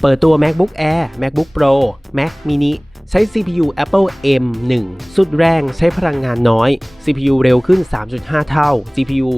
เปิดตัว MacBook Air MacBook Pro Mac mini ใช้ CPU Apple M1 สุดแรงใช้พลังงานน้อย CPU เร็วขึ้น 3.5 เท่า GPU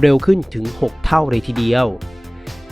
เร็วขึ้นถึง 6 เท่าเลยทีเดียว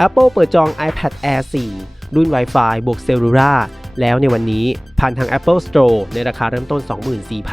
Apple เปิดจอง iPad Air 4 รุ่น Wi-Fi บวกเซลลูล่าแล้วในวันนี้ผ่านทาง Apple Store ในราคาเริ่มต้น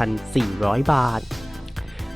24,400 บาท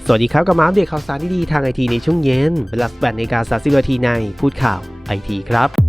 สวัสดีครับกับมาอัปเดตข่าวสารดีๆทางไอทีในช่วงเย็น เวลา8นาฬิกา30นาทีในพูดข่าวไอทีครับ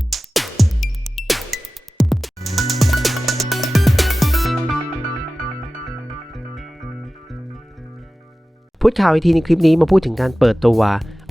พูดข่าวไอทีในคลิปนี้มาพูดถึงการเปิดตัว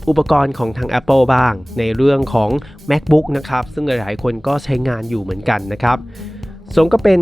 อุปกรณ์ของทาง Apple บ้าง ในเรื่องของ MacBook นะครับ ซึ่งหลายๆ คนก็ใช้งานอยู่เหมือนกันนะครับ สมก็เป็น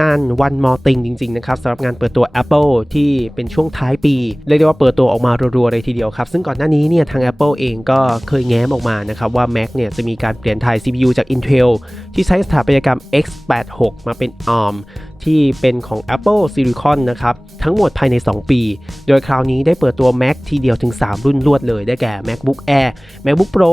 งาน One More Thing จริง ๆ นะครับสำหรับงานเปิดตัว Apple ที่เป็นช่วงท้ายปี เรียกได้ว่าเปิดตัวออกมารัวๆเลยทีเดียวครับ ซึ่งก่อนหน้านี้เนี่ยทาง Apple เองก็เคยแง้มออกมานะครับ ว่า Mac เนี่ยจะมีการเปลี่ยนถ่าย CPU จาก Intel ที่ใช้สถาปัตยกรรม x86 มาเป็น ARM ที่เป็นของ Apple Silicon นะครับ ทั้งหมดภายใน 2 ปี โดยคราวนี้ได้เปิดตัว Mac ทีเดียวถึง 3 รุ่นรวดเลยได้แก่ MacBook Air MacBook Pro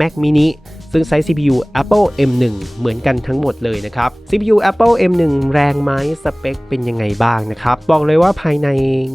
Mac mini ซึ่งใช้ CPU Apple M1 เหมือนกันทั้งหมดเลยนะครับ CPU Apple M1 แรงไหมสเปคเป็นยังไงบ้างนะครับ บอกเลยว่าภายใน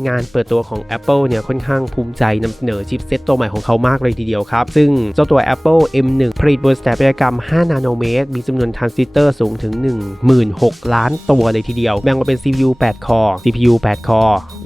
งานเปิดตัวของ Apple เนี่ยค่อนข้างภูมิใจนำเสนอชิปเซตตัวใหม่ของเขามากเลยทีเดียวครับ ซึ่งเจ้าตัว Apple M1 ผลิตบนสถาปัตยกรรม 5 นาโนเมตร มีจำนวนทรานซิสเตอร์สูงถึง 16 ล้านตัวเลยทีเดียว แบ่งออกเป็น CPU 8 คอ CPU 8 คอ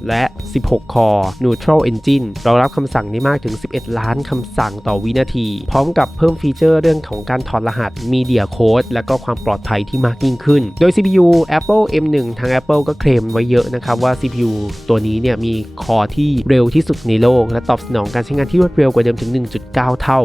และ 16 คอ Neutral Engine รองรับคำสั่งได้มากถึง 11 ล้านคำสั่งต่อวินาที พร้อมกับเพิ่มฟีเจอร์เรื่องของการถอดรหัส Media Code และก็ความปลอดภัยที่มากยิ่งขึ้นโดย CPU Apple M1 ทาง Apple ก็เคลมไว้เยอะนะครับว่า CPU ตัวนี้เนี่ยมีคอที่เร็วที่สุดในโลก และตอบสนองการใช้งานที่รวดเร็วกว่าเดิมถึง 1.9 เท่า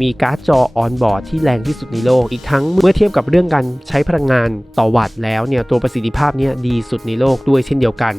มีการ์ดจอออนบอร์ดที่แรงที่สุดในโลก อีกทั้งเมื่อเทียบกับเรื่องการใช้พลังงานต่อวัตต์แล้วเนี่ยตัวประสิทธิภาพเนี่ยดีสุดในโลกด้วยเช่นเดียวกัน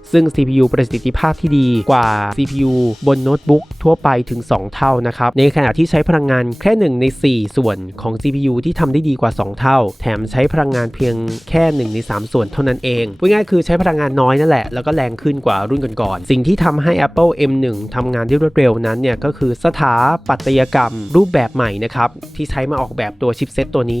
ซึ่ง CPU ประสิทธิภาพที่ดีกว่า CPU บนโน้ตบุ๊กทั่วไปถึง 2 เท่านะครับ ในขณะที่ใช้พลังงานแค่ 1 ใน 4 ส่วนของ CPU ที่ทำได้ดีกว่า 2 เท่า แถมใช้พลังงานเพียงแค่ 1 ใน 3 ส่วนเท่านั้นเองพูดง่ายๆคือใช้พลังงานน้อยนั่นแหละ แล้วก็แรงขึ้นกว่ารุ่นก่อนๆสิ่งที่ทำให้ Apple M1 ทำงานได้รวดเร็วนั้นเนี่ยก็คือสถาปัตยกรรมรูปแบบใหม่นะครับที่ใช้มาออกแบบตัวชิปเซตตัวนี้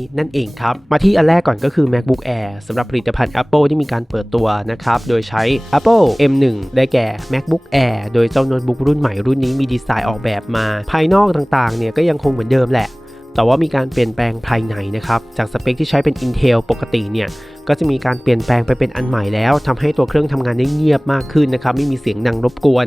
นั่นเองครับมาที่อันแรกก่อนก็คือ MacBook Air สำหรับผลิตภัณฑ์ Apple ที่มีการเปิดตัวนะครับโดยใช้ Apple M1 ได้แก่ MacBook Air โดยเจ้าโน้ตบุ๊กรุ่นใหม่รุ่นนี้มีดีไซน์ออกแบบมา ภายนอกต่างๆ เนี่ยก็ยังคงเหมือนเดิมแหละ แต่ว่ามีการเปลี่ยนแปลงภายในนะครับ จากสเปคที่ใช้เป็น Intel ปกติเนี่ย ก็จะมีการเปลี่ยนแปลงไปเป็นอันใหม่แล้วทำให้ตัวเครื่องทำงานได้เงียบมากขึ้นนะครับ ไม่มีเสียงดังรบกวน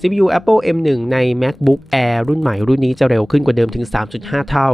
CPU Apple M1 ใน MacBook Air รุ่นใหม่รุ่นนี้จะเร็วขึ้นกว่าเดิมถึง 3.5 เท่า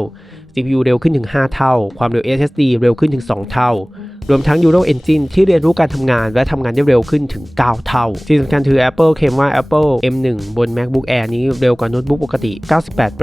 CPU เร็วขึ้นถึง 5 เท่า ความเร็ว SSD เร็วขึ้นถึง 2 เท่า รวมทั้ง Neural Engine ที่เรียนรู้การทำงานและทำงานได้เร็วขึ้นถึง 9 เท่า ที่สำคัญคือ Apple เคลมว่า Apple M1 บน MacBook Air นี้เร็วกว่าโน้ตบุ๊กปกติ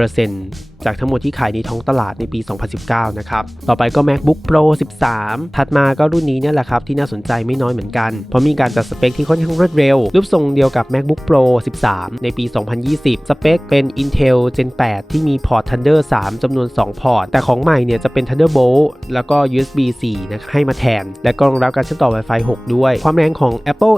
98%จากทั้งหมดที่ขายในท้องตลาดในปี 2019 นะครับ ต่อไปก็ MacBook Pro 13 ถัดมาก็รุ่นนี้เนี่ยแหละครับ ที่น่าสนใจไม่น้อยเหมือนกัน เพราะมีการจัดสเปคที่ค่อนข้างรวดเร็ว รูปทรงเดียวกับ MacBook Pro 13 ในปี 2020 สเปคเป็น Intel Gen 8 ที่มีพอร์ต Thunder 3จำนวน 2 พอร์ต แต่ของใหม่เนี่ยจะเป็น Thunderbolt แล้วก็ USB 4 นะให้มาแทนและก็รองรับการเชื่อมต่อ Wi-Fi 6 ด้วย ความแรงของ Apple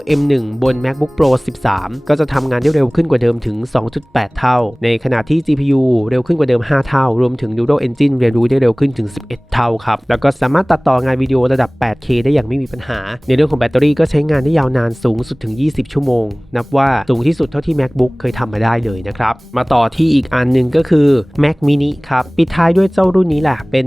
M1 บน MacBook Pro 13 ก็จะทำงานได้เร็วขึ้นกว่าเดิมถึง 2.8 เท่า ในขณะที่ GPU เร็วขึ้นกว่าเดิม 5 เท่า รวมถึง Neural Engine เรียนรู้ได้เร็วขึ้นถึง 11 เท่าครับ แล้วก็สามารถตัดต่องานวิดีโอระดับ 8K ได้อย่างไม่มีปัญหา ในเรื่องของแบตเตอรี่ก็ใช้งานได้ยาวนานสูงสุดถึง 20 ชั่วโมง นับว่าสูงที่สุดเท่าที่ MacBook เคยทำมาได้เลยนะครับ มาต่อที่อีกอันหนึ่งก็คือ Mac mini ครับ ปิดท้ายด้วยเจ้ารุ่นนี้แหละ เป็น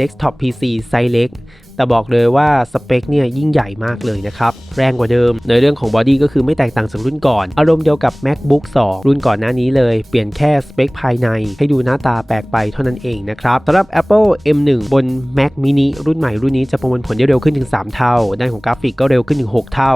Desktop PC ไซส์เล็ก แต่บอกเลยว่าสเปคเนี่ยยิ่งใหญ่มากเลยนะครับ แรงกว่าเดิม ในเรื่องของบอดี้ก็คือไม่แตกต่างจากรุ่นก่อน อารมณ์เดียวกับ MacBook 2 รุ่นก่อนหน้านี้เลย เปลี่ยนแค่สเปคภายใน ให้ดูหน้าตาแปลกไปเท่านั้นเองนะครับสำหรับ Apple M1 บน Mac mini รุ่นใหม่รุ่นนี้จะประมวลผลได้เร็วขึ้นถึง 3 เท่าด้านของกราฟิกก็เร็วขึ้นถึง 6 เท่า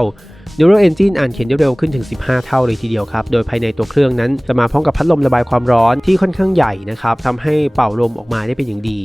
Neural Engine อ่านเขียนได้เร็วขึ้นถึง 15 เท่าเลยทีเดียวครับ โดยภายในตัวเครื่องนั้นจะมาพร้อมกับพัดลมระบายความร้อนที่ค่อนข้างใหญ่นะครับทำให้เป่าลมออกมาได้เป็นอย่างดี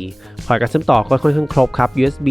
พอร์ตการเชื่อมต่อก็ค่อนข้างครบครับ USB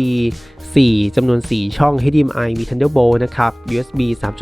4 จำนวน 4 ช่อง HDMI มี Thunderbolt นะครับ USB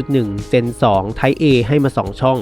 3.1 Gen 2 Type A ให้มา 2 ช่อง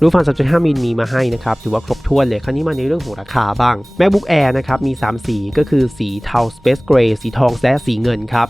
รูฟัน3.5 มิลมีมาให้นะครับ ถือว่าครบถ้วนเลย คราวนี้มาในเรื่องของราคาบ้าง MacBook Air นะครับ มี 3 สีก็คือสีเทา Space Gray สีทองและสีเงินครับ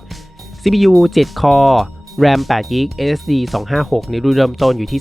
CPU 7 Core RAM 8GB SSD 256 ในรุ่นเริ่มต้นอยู่ที่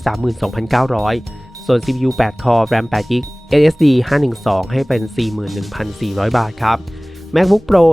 32,900 ส่วน CPU 8 Core RAM 8GB SSD 512 ให้เป็น 41,400 บาทครับ MacBook Pro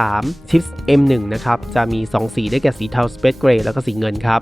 13 Chips M1 นะครับ จะมี 2 สีได้แก่สีเทา Space Gray แล้วก็สีเงินครับ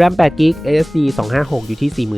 RAM 8 g b SSD 256 อยู่ที่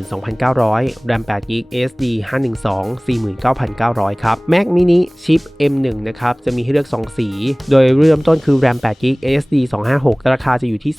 42,900 RAM 8 g b SSD 512 49,900 ครับ Mac mini chip M1 นะครับ จะมีให้เลือก 2 สี โดยเริ่มต้นคือ RAM 8 g b SSD 256 ราคาจะอยู่ที่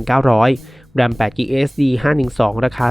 22,900 RAM 8 g b SSD 512 ราคา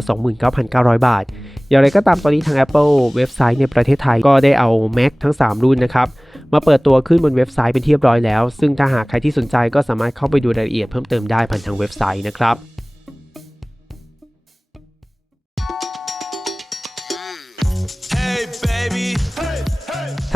29,900 บาท อย่างไรก็ตามตอนนี้ทาง Apple เว็บไซต์ในประเทศไทยก็ได้เอา Mac ทั้ง 3 รุ่นนะครับ มาเปิดตัวขึ้นบนเว็บไซต์เป็นที่เรียบร้อยแล้ว ซึ่งถ้าหากใครที่สนใจก็สามารถเข้าไปดูรายละเอียดเพิ่มเติมได้ผ่านทางเว็บไซต์นะครับ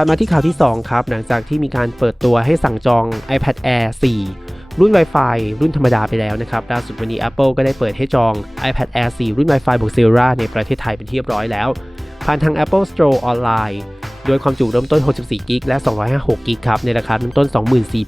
ถัดมาที่ข่าวที่ 2 ครับ หลังจากที่มีการเปิดตัวให้สั่งจอง iPad Air 4 รุ่น Wi-Fi รุ่นธรรมดาไปแล้วนะครับ ล่าสุดวันนี้ Apple ก็ได้เปิดให้จอง iPad Air 4 รุ่น Wi-Fi บวก Sierra ในประเทศไทยเป็นที่เรียบร้อยแล้ว ผ่านทาง Apple Store ออนไลน์โดยความจุเริ่มต้น 64 กิกและ 256 กิกครับ ในราคาเริ่มต้น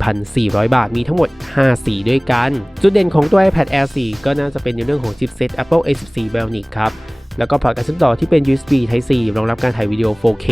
24,400 บาท มีทั้งหมด 5 สีด้วยกัน จุดเด่นของตัว iPad Air 4 ก็น่าจะเป็นในเรื่องของชิปเซ็ต Apple A14 Bionic ครับ แล้วก็พอร์ตการเชื่อมต่อที่เป็น USB Type C รองรับการถ่ายวิดีโอ 4K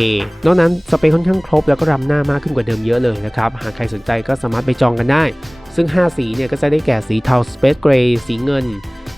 นอกนั้นสเปคค่อนข้างครบแล้วก็รำหน้ามากขึ้นกว่าเดิมเยอะเลยนะครับ หากใครสนใจก็สามารถไปจองกันได้ ซึ่ง 5 สีเนี่ยก็จะได้แก่สีเทา Space Gray สีเงิน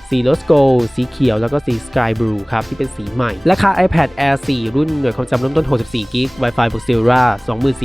สี Rose Gold สีเขียว แล้วก็สี Sky Blue ครับ ที่เป็นสีใหม่ ราคา iPad Air 4 รุ่นหน่วยความจำเริ่มต้น 64 g b Wi-Fi บวก Sierra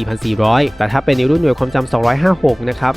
24,400 แต่ถ้าเป็นในรุ่นหน่วยความจำ 256 นะครับ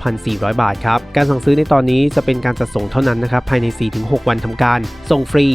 29,400 บาทครับ การสั่งซื้อในตอนนี้จะเป็นการจัดส่งเท่านั้นนะครับ ภายใน 4-6 วันทำการ ส่งฟรี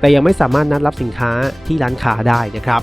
แต่ยังไม่สามารถนัดรับสินค้าที่ร้านค้าได้นะครับ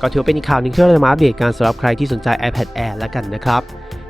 ก็ถือว่าเป็นอีกข่าวหนึ่งที่เรามาอัปเดตการสำหรับใครที่สนใจ iPad Air แล้วกันนะครับ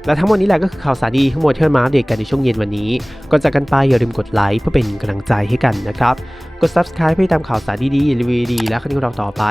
และทั้งหมดนี้แหละก็คือข่าวสารดีทั้งหมดที่เรามาอัปเดตกันในช่วงเย็นวันนี้ก่อนจากกันไปอย่าลืมกดไลค์เพื่อเป็นกำลังใจให้กันนะครับ กด subscribe เพื่อตามข่าวสารดีๆรีวิวดีๆและคดีของเราต่อไป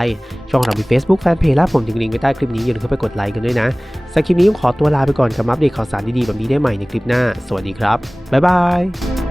ช่องเรามี Facebook Fanpage และผมถึงลิงก์ไว้ใต้คลิปนี้อย่าลืมเข้าไปกดไลค์กันด้วยนะสำหรับคลิปนี้ผมขอตัวลาไปก่อนกับอัปเดตข่าวสารดีๆแบบนี้ได้ใหม่ในคลิปหน้า สวัสดีครับบ๊ายบาย